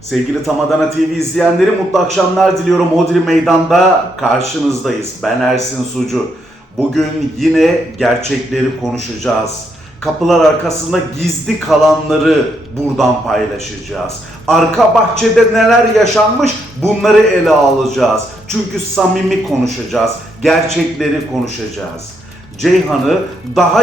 Sevgili Tam Adana TV izleyenleri mutlu akşamlar diliyorum. Hodri Meydan'da karşınızdayız. Ben Ersin Sucu. Bugün yine gerçekleri konuşacağız. Kapılar arkasında gizli kalanları buradan paylaşacağız. Arka bahçede neler yaşanmış bunları ele alacağız. Çünkü samimi konuşacağız. Gerçekleri konuşacağız. Ceyhan'ı daha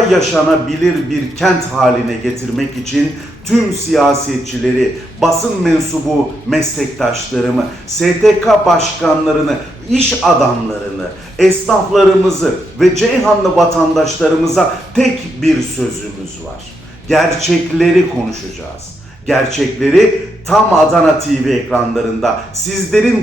yaşanabilir bir kent haline getirmek için tüm siyasetçileri, basın mensubu meslektaşlarımı, STK başkanlarını, iş adamlarını, esnaflarımızı ve Ceyhanlı vatandaşlarımıza tek bir sözümüz var. Gerçekleri konuşacağız. Gerçekleri tam Adana TV ekranlarında, sizlerin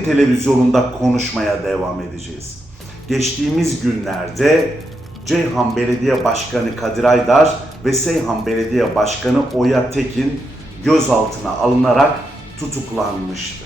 televizyonunda konuşmaya devam edeceğiz. Geçtiğimiz günlerde Ceyhan Belediye Başkanı Kadir Aydar ve Seyhan Belediye Başkanı Oya Tekin gözaltına alınarak tutuklanmıştı.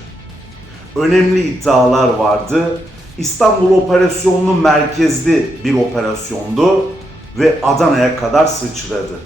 Önemli iddialar vardı. İstanbul operasyonlu merkezli bir operasyondu ve Adana'ya kadar sıçradı.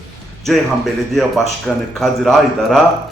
Ceyhan Belediye Başkanı Kadir Aydar'a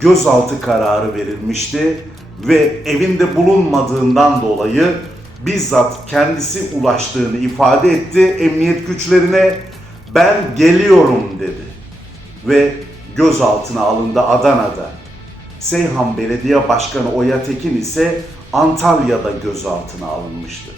gözaltı kararı verilmişti ve evinde bulunmadığından dolayı bizzat kendisi ulaştığını ifade etti emniyet güçlerine. Ben geliyorum dedi ve gözaltına alındı Adana'da. Seyhan Belediye Başkanı Oya Tekin ise Antalya'da gözaltına alınmıştı.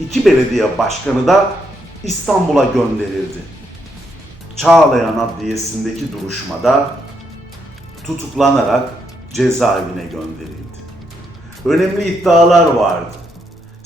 İki belediye başkanı da İstanbul'a gönderildi. Çağlayan Adliyesi'ndeki duruşmada tutuklanarak cezaevine gönderildi. Önemli iddialar vardı.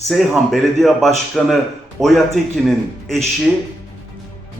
Seyhan Belediye Başkanı Oya Tekin'in eşi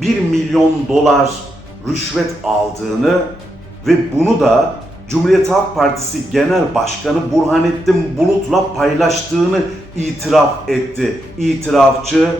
1 milyon dolar rüşvet aldığını ve bunu da Cumhuriyet Halk Partisi Genel Başkanı Burhanettin Bulut'la paylaştığını itiraf etti. İtirafçı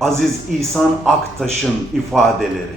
Aziz İhsan Aktaş'ın ifadeleri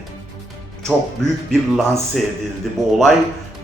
çok büyük bir lanse edildi bu olay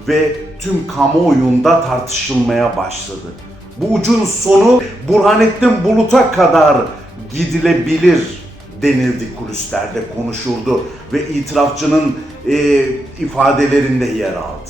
ve tüm kamuoyunda tartışılmaya başladı. Bu ucun sonu Burhanettin Bulut'a kadar gidilebilir denildi kulislerde konuşuldu ve itirafçının e, ifadelerinde yer aldı.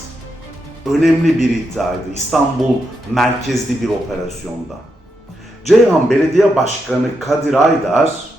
Önemli bir iddiaydı İstanbul merkezli bir operasyonda. Ceyhan Belediye Başkanı Kadir Aydar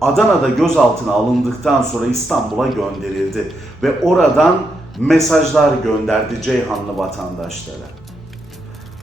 Adana'da gözaltına alındıktan sonra İstanbul'a gönderildi ve oradan mesajlar gönderdi Ceyhanlı vatandaşlara.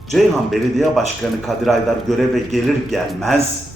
Ceyhan Belediye Başkanı Kadir Aydar göreve gelir gelmez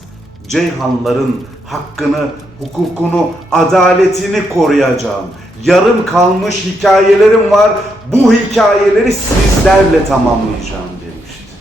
Ceyhanlıların hakkını, hukukunu, adaletini koruyacağım. Yarım kalmış hikayelerim var. Bu hikayeleri sizlerle tamamlayacağım demişti.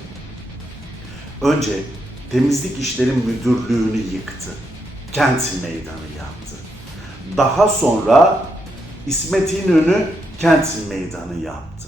Önce temizlik işleri müdürlüğünü yıktı. Kent meydanı yaptı. Daha sonra İsmet İnönü kent meydanı yaptı.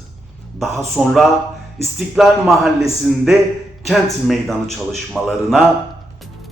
Daha sonra İstiklal Mahallesi'nde kent meydanı çalışmalarına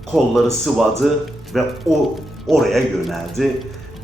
kolları sıvadı ve o oraya yöneldi.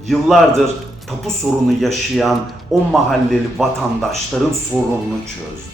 Yıllardır tapu sorunu yaşayan o mahalleli vatandaşların sorununu çözdü.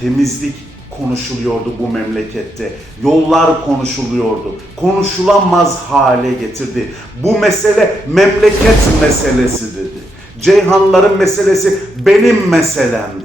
Temizlik konuşuluyordu bu memlekette. Yollar konuşuluyordu. Konuşulamaz hale getirdi. Bu mesele memleket meselesi dedi. Ceyhanların meselesi benim meselem dedi.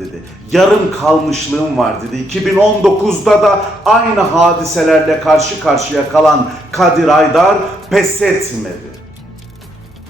Yarım kalmışlığım var dedi. 2019'da da aynı hadiselerle karşı karşıya kalan Kadir Aydar pes etmedi.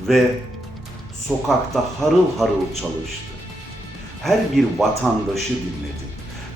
Ve sokakta harıl harıl çalıştı. Her bir vatandaşı dinledi.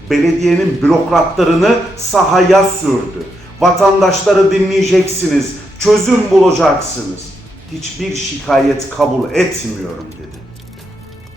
Belediyenin bürokratlarını sahaya sürdü. Vatandaşları dinleyeceksiniz, çözüm bulacaksınız. Hiçbir şikayet kabul etmiyorum dedi.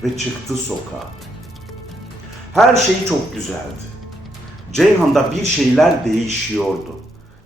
Ve çıktı sokağa. Her şey çok güzeldi. Ceyhan'da bir şeyler değişiyordu.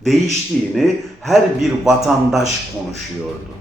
Değiştiğini her bir vatandaş konuşuyordu.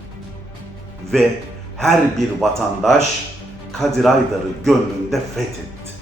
Ve her bir vatandaş Kadir Aydar'ı gönlünde fethetti.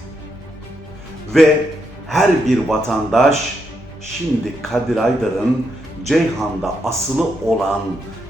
Ve her bir vatandaş şimdi Kadir Aydar'ın Ceyhan'da asılı olan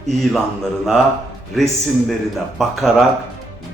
ilanlarına, resimlerine bakarak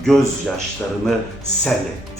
gözyaşlarını sel etti.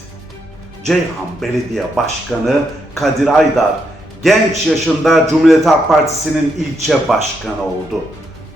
Ceyhan Belediye Başkanı Kadir Aydar genç yaşında Cumhuriyet Halk Partisi'nin ilçe başkanı oldu.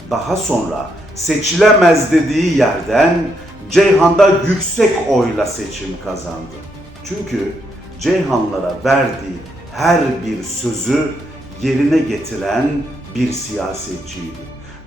Daha sonra seçilemez dediği yerden Ceyhan'da yüksek oyla seçim kazandı. Çünkü Ceyhanlara verdiği her bir sözü yerine getiren bir siyasetçiydi.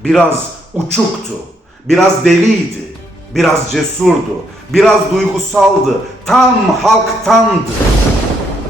Biraz uçuktu, biraz deliydi, biraz cesurdu, biraz duygusaldı, tam halktandı.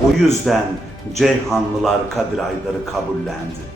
O yüzden Ceyhanlılar Kadir Aydar'ı kabullendi.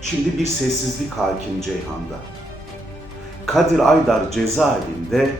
Şimdi bir sessizlik hakim Ceyhan'da. Kadir Aydar cezaevinde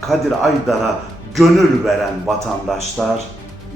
Kadir Aydar'a gönül veren vatandaşlar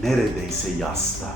neredeyse yasta.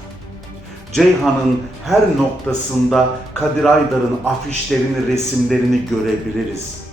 Ceyhan'ın her noktasında Kadir Aydar'ın afişlerini, resimlerini görebiliriz.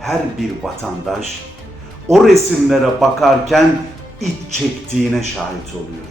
Her bir vatandaş o resimlere bakarken iç çektiğine şahit oluyor.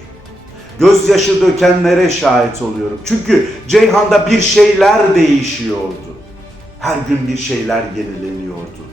Gözyaşı dökenlere şahit oluyorum. Çünkü Ceyhan'da bir şeyler değişiyordu. Her gün bir şeyler yenileniyordu.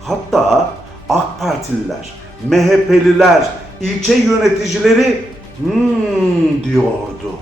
Hatta AK Partililer, MHP'liler, ilçe yöneticileri hmm diyordu.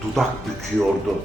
Dudak büküyordu.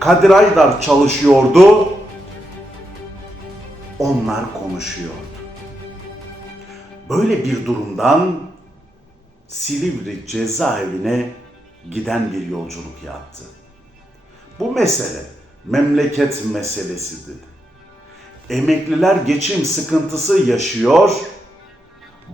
Kadir Aydar çalışıyordu. Onlar konuşuyordu. Böyle bir durumdan Silivri cezaevine giden bir yolculuk yaptı. Bu mesele memleket meselesi dedi. Emekliler geçim sıkıntısı yaşıyor,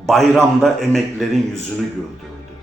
bayramda emeklerin yüzünü güldürdü.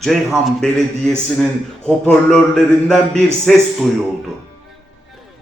Ceyhan Belediyesi'nin hoparlörlerinden bir ses duyuldu.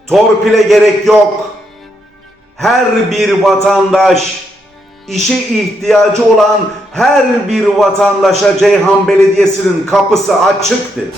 Torpile gerek yok. Her bir vatandaş işe ihtiyacı olan her bir vatandaşa Ceyhan Belediyesi'nin kapısı açık dedi.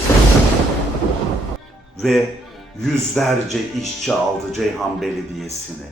Ve yüzlerce işçi aldı Ceyhan Belediyesi'ne.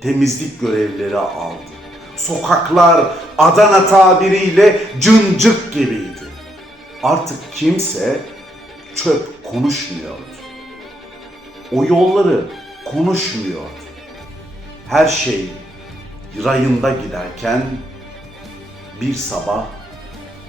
Temizlik görevlileri aldı. Sokaklar Adana tabiriyle cıncık gibiydi. Artık kimse çöp konuşmuyordu. O yolları konuşmuyordu. Her şey rayında giderken bir sabah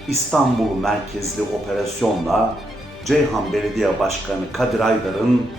İstanbul merkezli operasyonla Ceyhan Belediye Başkanı Kadir Aydar'ın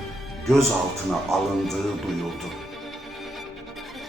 gözaltına alındığı duyuldu.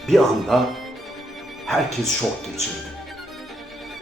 Bir anda herkes şok geçirdi.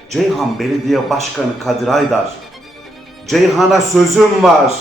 Ceyhan Belediye Başkanı Kadir Aydar, Ceyhan'a sözüm var,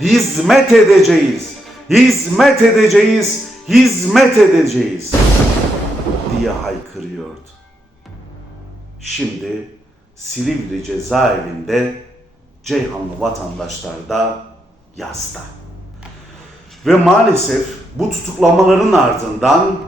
hizmet edeceğiz, hizmet edeceğiz, hizmet edeceğiz diye haykırıyordu. Şimdi Silivri cezaevinde Ceyhanlı vatandaşlar da yasta. Ve maalesef bu tutuklamaların ardından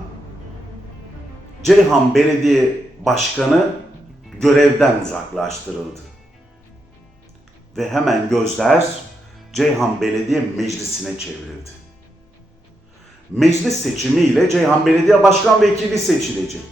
Ceyhan Belediye Başkanı görevden uzaklaştırıldı. Ve hemen gözler Ceyhan Belediye Meclisi'ne çevrildi. Meclis seçimiyle Ceyhan Belediye Başkan Vekili seçilecek.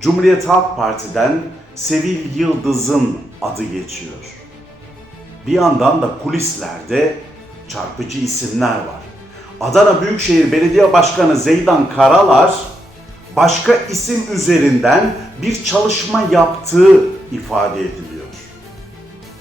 Cumhuriyet Halk Parti'den Sevil Yıldız'ın adı geçiyor. Bir yandan da kulislerde çarpıcı isimler var. Adana Büyükşehir Belediye Başkanı Zeydan Karalar başka isim üzerinden bir çalışma yaptığı ifade ediliyor.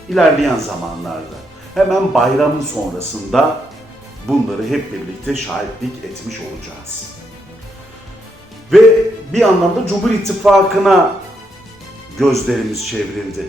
İlerleyen zamanlarda hemen bayramın sonrasında bunları hep birlikte şahitlik etmiş olacağız. Ve bir yandan da Cumhur İttifakı'na gözlerimiz çevrildi.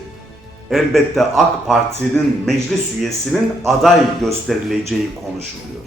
Elbette AK Parti'nin meclis üyesinin aday gösterileceği konuşuluyor.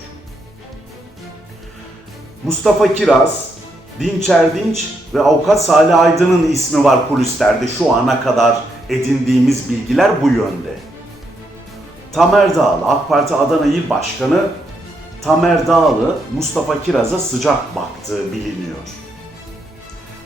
Mustafa Kiraz, Dinçer Dinç ve avukat Salih Aydın'ın ismi var kulislerde şu ana kadar edindiğimiz bilgiler bu yönde. Tamer Dağlı, AK Parti Adana İl Başkanı Tamer Dağlı, Mustafa Kiraz'a sıcak baktığı biliniyor.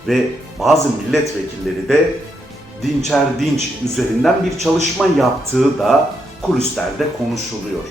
Ve bazı milletvekilleri de Dinçer Dinç üzerinden bir çalışma yaptığı da kulislerde konuşuluyor.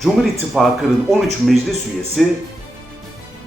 Cumhur İttifakı'nın 13 meclis üyesi,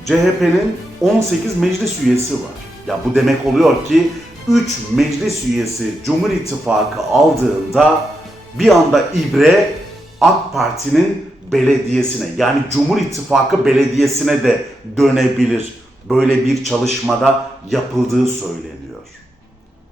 CHP'nin 18 meclis üyesi var. Ya bu demek oluyor ki 3 meclis üyesi Cumhur İttifakı aldığında bir anda ibre AK Parti'nin belediyesine yani Cumhur İttifakı belediyesine de dönebilir. Böyle bir çalışmada yapıldığı söyleniyor.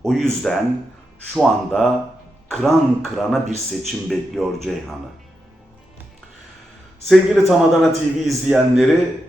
O yüzden şu anda kıran kırana bir seçim bekliyor Ceyhan'ı. Sevgili Tam Adana TV izleyenleri,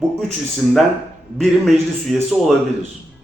bu üç isimden biri meclis üyesi olabilir.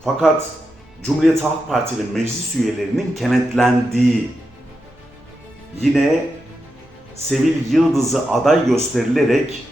Fakat Cumhuriyet Halk Partili meclis üyelerinin kenetlendiği, yine Sevil Yıldız'ı aday gösterilerek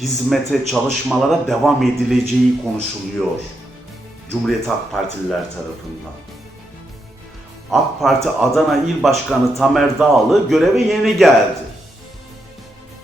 hizmete, çalışmalara devam edileceği konuşuluyor Cumhuriyet Halk Partililer tarafından. AK Parti Adana İl Başkanı Tamer Dağlı göreve yeni geldi.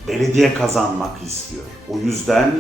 Belediye kazanmak istiyor. O yüzden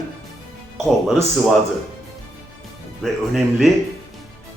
kolları sıvadı. Ve önemli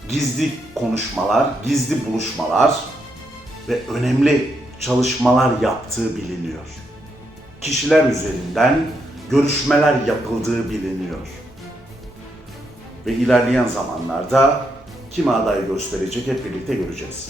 gizli konuşmalar, gizli buluşmalar ve önemli çalışmalar yaptığı biliniyor. Kişiler üzerinden görüşmeler yapıldığı biliniyor. Ve ilerleyen zamanlarda kim aday gösterecek hep birlikte göreceğiz.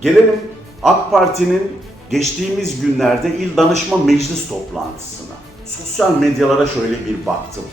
Gelelim AK Parti'nin geçtiğimiz günlerde il danışma meclis toplantısına. Sosyal medyalara şöyle bir baktım.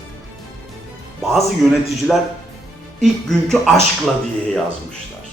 Bazı yöneticiler ilk günkü aşkla diye yazmışlar.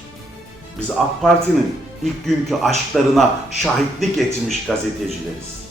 Biz AK Parti'nin ilk günkü aşklarına şahitlik etmiş gazetecileriz.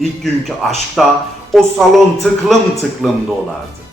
İlk günkü aşkta o salon tıklım tıklım dolardı.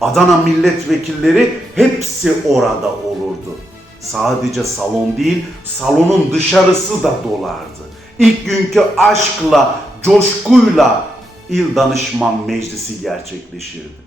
Adana milletvekilleri hepsi orada olurdu. Sadece salon değil, salonun dışarısı da dolardı. İlk günkü aşkla, coşkuyla il danışman meclisi gerçekleşirdi.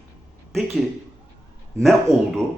Peki ne oldu?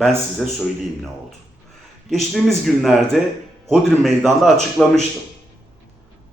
Ben size söyleyeyim ne oldu. Geçtiğimiz günlerde Hodri Meydan'da açıklamıştım.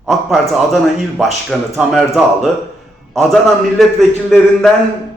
AK Parti Adana İl Başkanı Tamer Dağlı Adana milletvekillerinden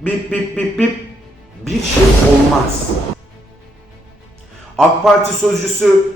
bip bip bip bip bir şey olmaz. AK Parti sözcüsü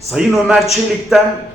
Sayın Ömer Çelik'ten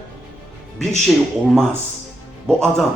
bir şey olmaz. Bu adam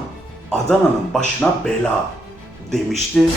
Adana'nın başına bela demişti.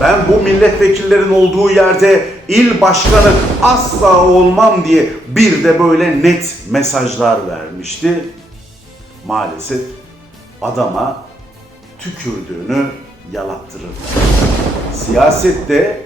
Ben bu milletvekillerin olduğu yerde il başkanı asla olmam diye bir de böyle net mesajlar vermişti. Maalesef adama tükürdüğünü yalattırır. Siyasette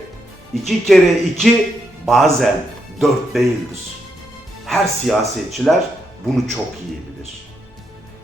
iki kere iki bazen dört değildir. Her siyasetçiler bunu çok iyi bilir.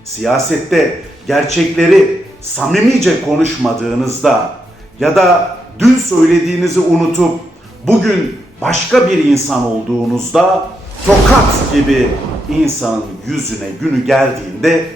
Siyasette gerçekleri samimice konuşmadığınızda ya da dün söylediğinizi unutup bugün başka bir insan olduğunuzda tokat gibi insanın yüzüne günü geldiğinde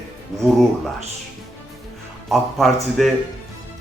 vururlar. AK Parti'de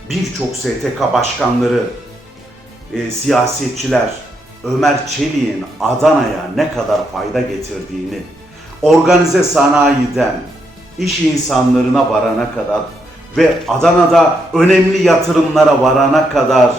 birçok STK başkanları, e, siyasetçiler Ömer Çelik'in Adana'ya ne kadar fayda getirdiğini, organize sanayiden iş insanlarına varana kadar ve Adana'da önemli yatırımlara varana kadar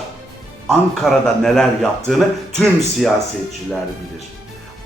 Ankara'da neler yaptığını tüm siyasetçiler bilir.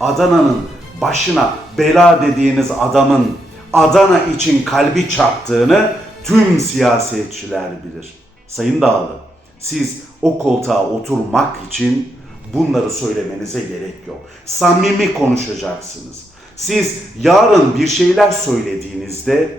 Adana'nın başına bela dediğiniz adamın Adana için kalbi çarptığını tüm siyasetçiler bilir. Sayın Dağlı, siz o koltuğa oturmak için bunları söylemenize gerek yok. Samimi konuşacaksınız. Siz yarın bir şeyler söylediğinizde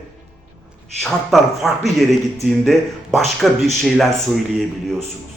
şartlar farklı yere gittiğinde başka bir şeyler söyleyebiliyorsunuz.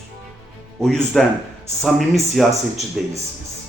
O yüzden samimi siyasetçi değilsiniz.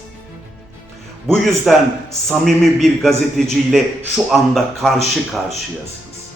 Bu yüzden samimi bir gazeteciyle şu anda karşı karşıyasınız.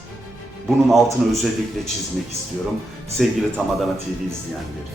Bunun altını özellikle çizmek istiyorum sevgili Tam Adana TV izleyenleri.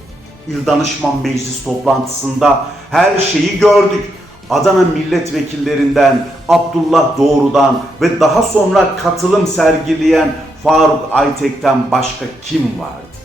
İl Danışman Meclis toplantısında her şeyi gördük. Adana milletvekillerinden Abdullah Doğru'dan ve daha sonra katılım sergileyen Faruk Aytek'ten başka kim vardı?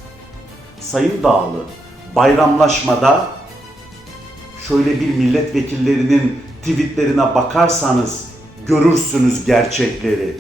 Sayın Dağlı bayramlaşmada şöyle bir milletvekillerinin tweetlerine bakarsanız görürsünüz gerçekleri.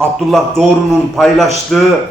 Abdullah Doğru'nun paylaştığı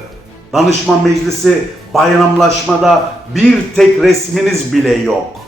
danışman meclisi bayramlaşmada bir tek resminiz bile yok.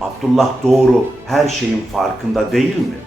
Abdullah Doğru her şeyin farkında değil mi?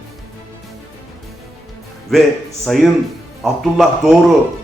Ve Sayın Abdullah Doğru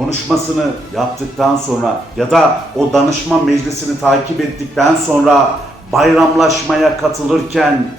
konuşmasını yaptıktan sonra ya da o danışman meclisini takip ettikten sonra bayramlaşmaya katılırken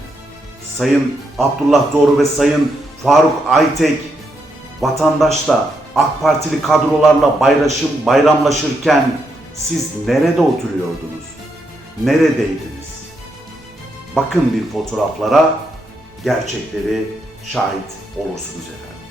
Sayın Abdullah Doğru ve Sayın Faruk Aytek vatandaşla AK Partili kadrolarla bayraşıp bayramlaşırken siz nerede oturuyordunuz? Neredeydiniz? Bakın bir fotoğraflara gerçekleri şahit olursunuz efendim.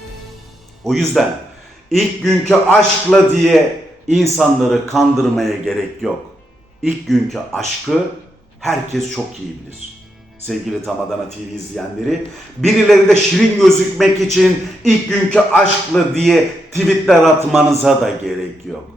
O yüzden ilk günkü aşkla diye insanları kandırmaya gerek yok. ilk günkü aşkı herkes çok iyi bilir. Sevgili Tam Adana TV izleyenleri, birileri de şirin gözükmek için ilk günkü aşklı diye tweetler atmanıza da gerek yok.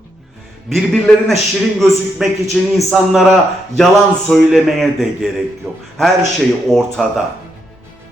Birbirlerine şirin gözükmek için insanlara yalan söylemeye de gerek yok. Her şey ortada.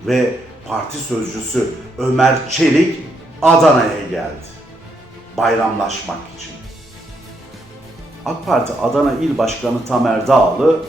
Ve parti sözcüsü Ömer Çelik Adana'ya geldi. Bayramlaşmak için. AK Parti Adana İl Başkanı Tamer Dağlı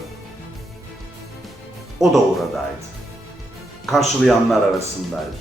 o da oradaydı. Karşılayanlar arasındaydı.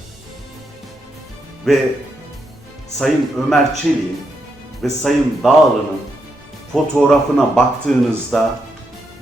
Ve Sayın Ömer Çelik'in ve Sayın Dağlı'nın fotoğrafına baktığınızda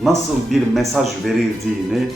nasıl bir mesaj verildiğini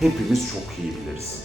hepimiz çok iyi biliriz.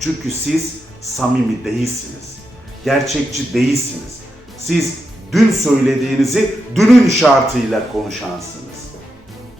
Çünkü siz samimi değilsiniz. Gerçekçi değilsiniz. Siz dün söylediğinizi dünün şartıyla konuşansınız.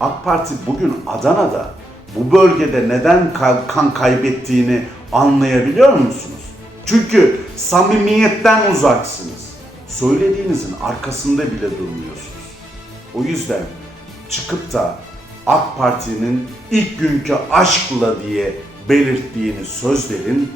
AK Parti bugün Adana'da bu bölgede neden ka- kan kaybettiğini anlayabiliyor musunuz? Çünkü samimiyetten uzaksınız. Söylediğinizin arkasında bile durmuyorsunuz. O yüzden çıkıp da AK Parti'nin ilk günkü aşkla diye belirttiğini sözlerin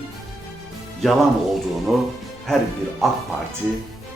yalan olduğunu her bir AK Parti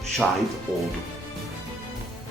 şahit oldu.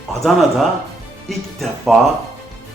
Adana'da ilk defa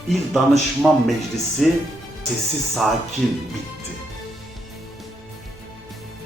İl Danışman Meclisi sesi sakin bitti.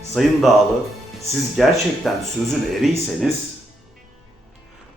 Sayın Dağlı, siz gerçekten sözün eriyseniz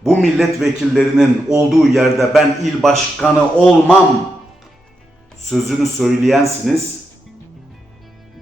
bu milletvekillerinin olduğu yerde ben il başkanı olmam sözünü söyleyensiniz,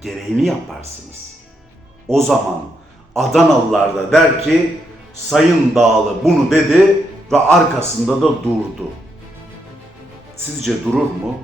gereğini yaparsınız. O zaman Adanalılar da der ki Sayın Dağlı bunu dedi ve arkasında da durdu. Sizce durur mu?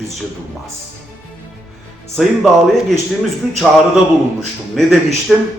Bizce durmaz. Sayın Dağlı'ya geçtiğimiz gün çağrıda bulunmuştum. Ne demiştim?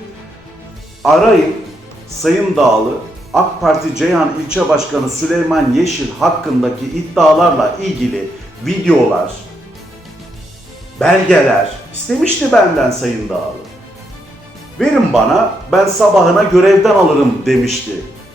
Arayın Sayın Dağlı AK Parti Ceyhan İlçe Başkanı Süleyman Yeşil hakkındaki iddialarla ilgili videolar, belgeler istemişti benden Sayın Dağlı. Verin bana ben sabahına görevden alırım demişti.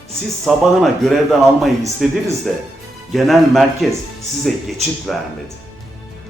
Siz sabahına görevden almayı istediniz de genel merkez size geçit vermedi.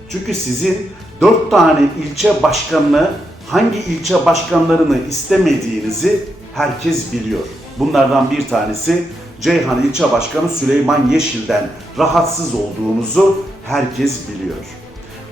Çünkü sizin dört tane ilçe başkanını hangi ilçe başkanlarını istemediğinizi herkes biliyor. Bunlardan bir tanesi Ceyhan İlçe Başkanı Süleyman Yeşil'den rahatsız olduğunuzu herkes biliyor.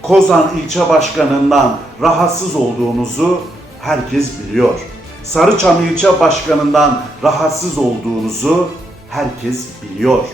Kozan İlçe Başkanı'ndan rahatsız olduğunuzu herkes biliyor. Sarıçam İlçe Başkanı'ndan rahatsız olduğunuzu herkes biliyor.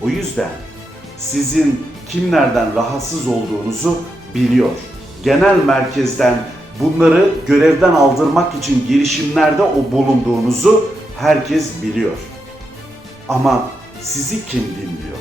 O yüzden sizin kimlerden rahatsız olduğunuzu biliyor. Genel merkezden bunları görevden aldırmak için girişimlerde o bulunduğunuzu herkes biliyor. Ama sizi kim dinliyor?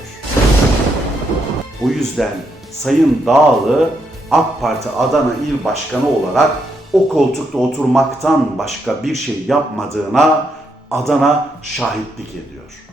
O yüzden Sayın Dağlı AK Parti Adana İl Başkanı olarak o koltukta oturmaktan başka bir şey yapmadığına Adana şahitlik ediyor.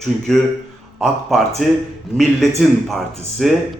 Çünkü AK Parti milletin partisi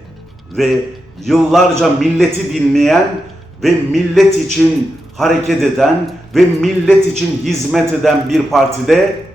ve yıllarca milleti dinleyen ve millet için hareket eden ve millet için hizmet eden bir partide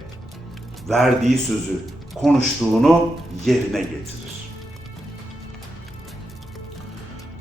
verdiği sözü, konuştuğunu yerine getirir.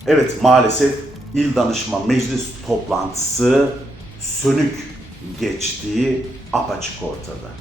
Evet maalesef İl Danışma Meclis toplantısı sönük geçtiği apaçık ortada.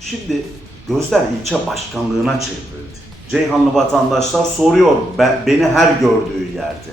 Şimdi gözler ilçe başkanlığına çevrildi. Ceyhanlı vatandaşlar soruyor ben, beni her gördüğü yerde.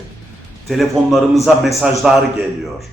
Telefonlarımıza mesajlar geliyor.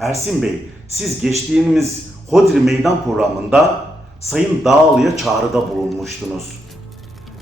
Ersin Bey, siz geçtiğimiz Hodri Meydan programında Sayın Dağlı'ya çağrıda bulunmuştunuz.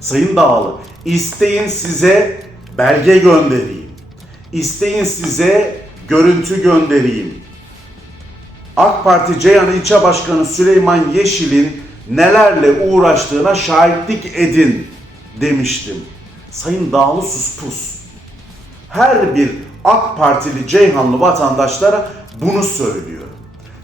Sayın Dağlı, isteyin size belge göndereyim. İsteyin size görüntü göndereyim. AK Parti Ceyhan İlçe Başkanı Süleyman Yeşil'in nelerle uğraştığına şahitlik edin demiştim. Sayın Dağlı suspus. Her bir AK Partili Ceyhanlı vatandaşlara bunu söylüyor.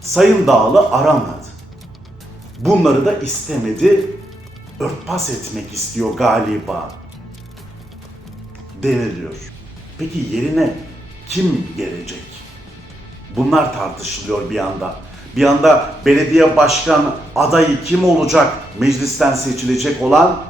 Sayın Dağlı aramadı. Bunları da istemedi. Örtbas etmek istiyor galiba. Deniliyor. Peki yerine kim gelecek? Bunlar tartışılıyor bir anda. Bir anda belediye başkan adayı kim olacak meclisten seçilecek olan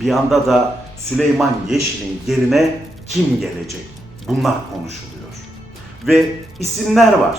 bir anda da Süleyman Yeşil'in yerine kim gelecek? Bunlar konuşuluyor. Ve isimler var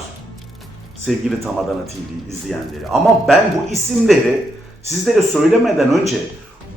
sevgili Tamadana TV izleyenleri. Ama ben bu isimleri sizlere söylemeden önce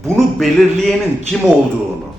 bunu belirleyenin kim olduğunu,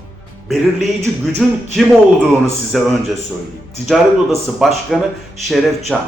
belirleyici gücün kim olduğunu size önce söyleyeyim. Ticaret Odası Başkanı Şeref Can.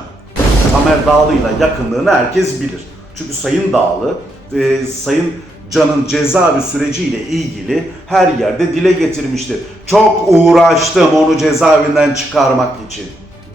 Tamer Dağlı'yla yakınlığını herkes bilir. Çünkü Sayın Dağlı, e, Sayın Can'ın cezaevi süreciyle ilgili her yerde dile getirmiştir. Çok uğraştım onu cezaevinden çıkarmak için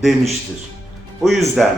demiştir. O yüzden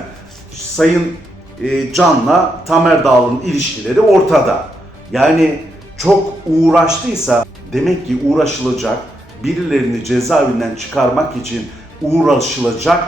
Sayın e, Can'la Tamer Dağlı'nın ilişkileri ortada. Yani çok uğraştıysa demek ki uğraşılacak, birilerini cezaevinden çıkarmak için uğraşılacak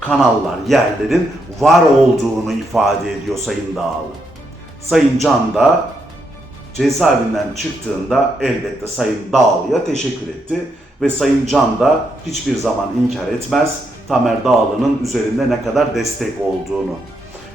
kanallar, yerlerin var olduğunu ifade ediyor Sayın Dağlı. Sayın Can da cezaevinden çıktığında elbette Sayın Dağlı'ya teşekkür etti ve Sayın Can da hiçbir zaman inkar etmez Tamer Dağlı'nın üzerinde ne kadar destek olduğunu.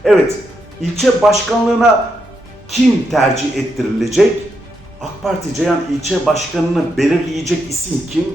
Evet, ilçe başkanlığına kim tercih ettirilecek? AK Parti Ceyhan ilçe başkanını belirleyecek isim kim?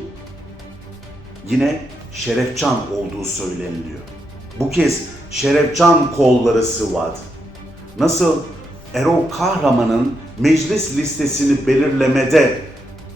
Yine Şerefcan olduğu söyleniliyor. Bu kez Şerefcan kolları sıvadı. Nasıl Erol Kahraman'ın meclis listesini belirlemede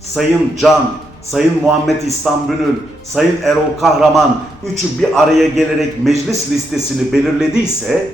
Sayın Can, Sayın Muhammed İstanbul'un, Sayın Erol Kahraman üçü bir araya gelerek meclis listesini belirlediyse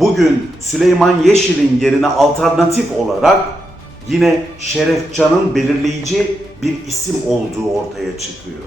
bugün Süleyman Yeşil'in yerine alternatif olarak yine Şerefcan'ın belirleyici bir isim olduğu ortaya çıkıyor.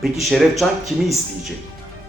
Peki Şerefcan kimi isteyecek?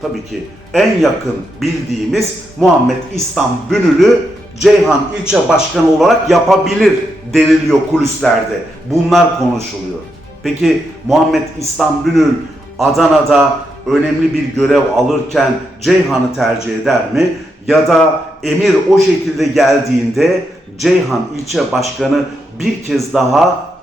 Tabii ki en yakın bildiğimiz Muhammed İslam Bünül'ü Ceyhan ilçe başkanı olarak yapabilir deniliyor kulislerde. Bunlar konuşuluyor. Peki Muhammed İslam Bünül Adana'da önemli bir görev alırken Ceyhan'ı tercih eder mi? Ya da emir o şekilde geldiğinde Ceyhan ilçe başkanı bir kez daha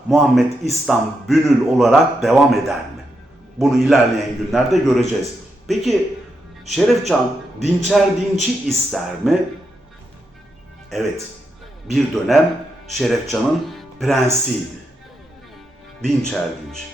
Muhammed İslam Bünül olarak devam eder mi? Bunu ilerleyen günlerde göreceğiz. Peki Şerefcan Dinçer Dinçik ister mi? Evet, bir dönem Şerefcan'ın prensiydi. Dinçer Dinç.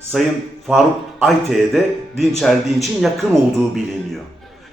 Sayın Faruk Ayte'ye de Dinçer Dinç'in yakın olduğu biliniyor.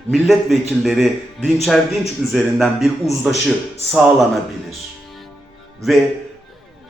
Milletvekilleri Dinçer Dinç üzerinden bir uzlaşı sağlanabilir. Ve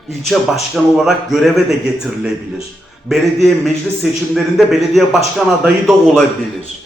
ilçe başkanı olarak göreve de getirilebilir. Belediye meclis seçimlerinde belediye başkan adayı da olabilir.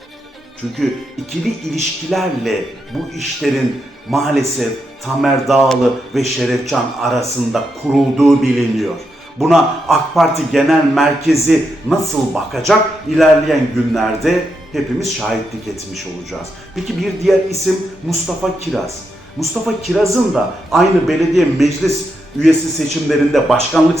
Çünkü ikili ilişkilerle bu işlerin maalesef Tamer Dağlı ve Şerefcan arasında kurulduğu biliniyor. Buna AK Parti Genel Merkezi nasıl bakacak ilerleyen günlerde hepimiz şahitlik etmiş olacağız. Peki bir diğer isim Mustafa Kiraz. Mustafa Kiraz'ın da aynı belediye meclis üyesi seçimlerinde, başkanlık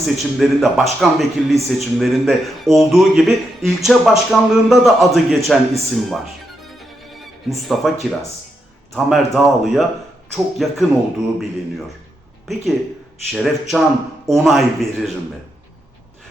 seçimlerinde, başkan vekilliği seçimlerinde olduğu gibi ilçe başkanlığında da adı geçen isim var. Mustafa Kiraz. Tamer Dağlı'ya çok yakın olduğu biliniyor. Peki Şerefcan onay verir mi?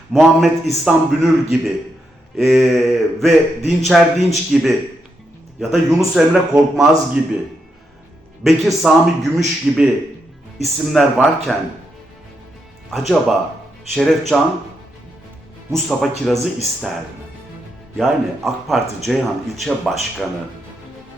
Muhammed İslam gibi eee, ve Dinçer Dinç gibi ya da Yunus Emre Korkmaz gibi Bekir Sami Gümüş gibi isimler varken acaba Şerefcan Mustafa Kiraz'ı ister mi? Yani AK Parti Ceyhan ilçe başkanı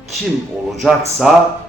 kim olacaksa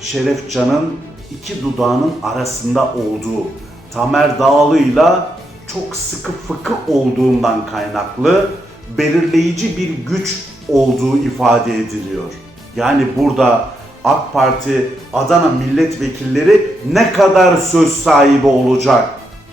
Şerefcan'ın iki dudağının arasında olduğu Tamer Dağlı'yla çok sıkı fıkı olduğundan kaynaklı belirleyici bir güç olduğu ifade ediliyor. Yani burada AK Parti Adana milletvekilleri ne kadar söz sahibi olacak?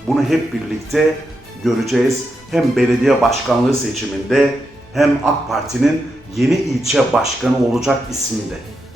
Bunu hep birlikte göreceğiz. Hem belediye başkanlığı seçiminde hem AK Parti'nin yeni ilçe başkanı olacak isimde.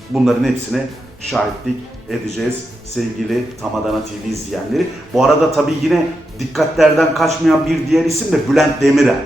Bunların hepsine şahitlik edeceğiz sevgili Tamadana TV izleyenleri. Bu arada tabii yine dikkatlerden kaçmayan bir diğer isim de Bülent Demirel.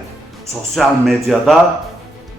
Sosyal medyada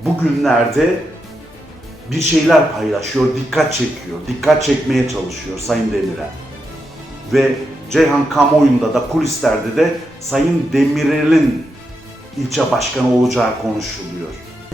bugünlerde bir şeyler paylaşıyor, dikkat çekiyor, dikkat çekmeye çalışıyor Sayın Demirel. Ve Ceyhan kamuoyunda da kulislerde de Sayın Demirel'in ilçe başkanı olacağı konuşuluyor.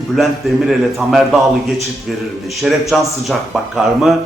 Bülent Demirel'e Tamer Dağlı geçit verir mi? Şerefcan sıcak bakar mı?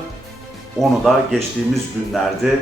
Onu da geçtiğimiz günlerde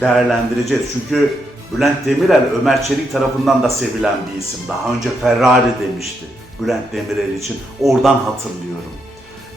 değerlendireceğiz. Çünkü Bülent Demirel Ömer Çelik tarafından da sevilen bir isim. Daha önce Ferrari demişti Bülent Demirel için. Oradan hatırlıyorum.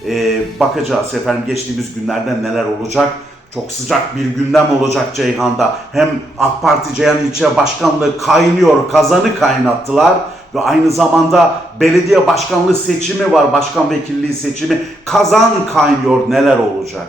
Ee, bakacağız efendim geçtiğimiz günlerde neler olacak. Çok sıcak bir gündem olacak Ceyhan'da. Hem AK Parti Ceyhan İlçe Başkanlığı kaynıyor, kazanı kaynattılar. Ve aynı zamanda belediye başkanlığı seçimi var, başkan vekilliği seçimi. Kazan kaynıyor, neler olacak?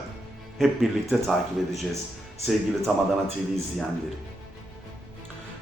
Hep birlikte takip edeceğiz sevgili Tam Adana TV izleyenleri.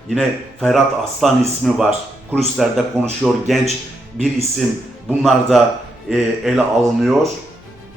Yine Ferhat Aslan ismi var. Kulislerde konuşuyor genç bir isim. Bunlar da e, ele alınıyor.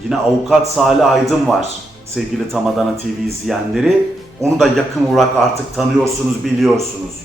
Yine avukat Salih Aydın var sevgili Tam Adana TV izleyenleri. Onu da yakın olarak artık tanıyorsunuz, biliyorsunuz.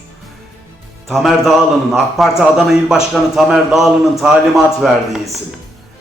Tamer Dağlı'nın, AK Parti Adana İl Başkanı Tamer Dağlı'nın talimat verdiği isim.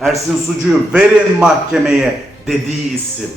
Ersin Sucu'yu verin mahkemeye dediği isim.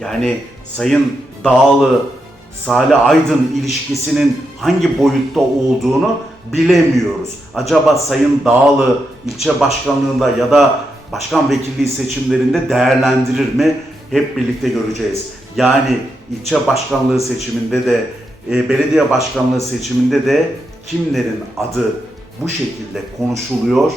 Yani Sayın Dağlı, Salih Aydın ilişkisinin hangi boyutta olduğunu bilemiyoruz. Acaba Sayın Dağlı ilçe başkanlığında ya da başkan vekilliği seçimlerinde değerlendirir mi? Hep birlikte göreceğiz. Yani ilçe başkanlığı seçiminde de e, belediye başkanlığı seçiminde de kimlerin adı bu şekilde konuşuluyor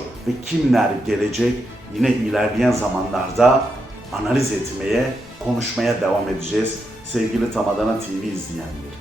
ve kimler gelecek yine ilerleyen zamanlarda analiz etmeye, konuşmaya devam edeceğiz sevgili Tam Adana TV izleyenleri.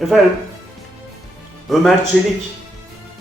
Efendim, Ömer Çelik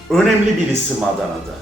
önemli bir isim Adana'da.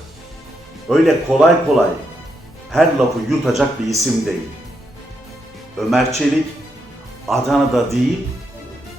Öyle kolay kolay her lafı yutacak bir isim değil. Ömer Çelik Adana'da değil,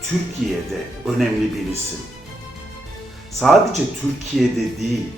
Türkiye'de önemli bir isim. Sadece Türkiye'de değil,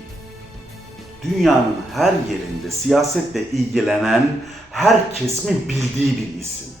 dünyanın her yerinde siyasetle ilgilenen her kesimin bildiği bir isim.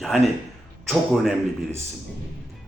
Yani çok önemli bir isim.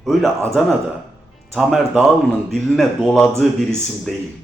Öyle Adana'da Tamer Dağlı'nın diline doladığı bir isim değil.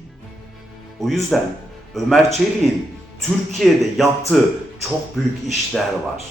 O yüzden Ömer Çelik'in Türkiye'de yaptığı çok büyük işler var.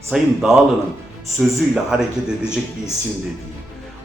Sayın Dağlı'nın sözüyle hareket edecek bir isim de değil.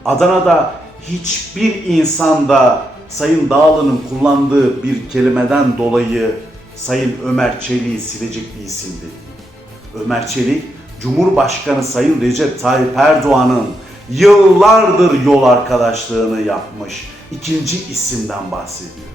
Adana'da hiçbir insanda Sayın Dağlı'nın kullandığı bir kelimeden dolayı Sayın Ömer Çelik'i silecek bir isim de değil. Ömer Çelik, Cumhurbaşkanı Sayın Recep Tayyip Erdoğan'ın yıllardır yol arkadaşlığını yapmış ikinci isimden bahsediyor.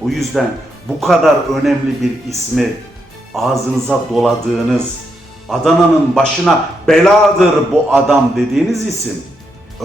O yüzden bu kadar önemli bir ismi ağzınıza doladığınız, Adana'nın başına beladır bu adam dediğiniz isim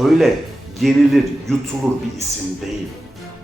öyle yenilir, yutulur bir isim değil.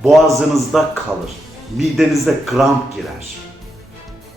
Boğazınızda kalır, midenizde kramp girer.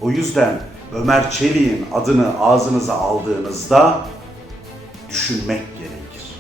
O yüzden Ömer Çelik'in adını ağzınıza aldığınızda düşünmek gerekir.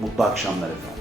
Mutlu akşamlar efendim.